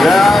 Yeah.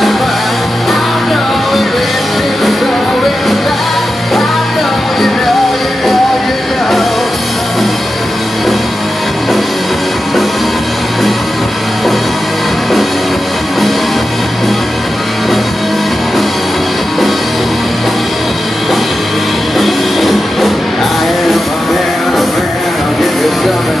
coming.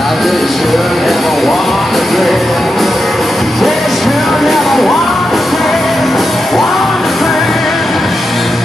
I just should never walk again. Just should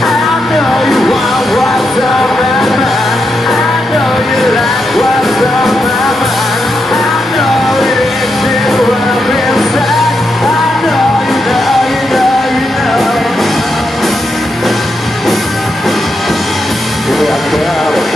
I know you want what's. I know you what's up.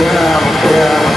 Yeah, yeah.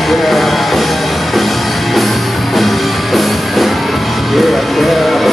yeah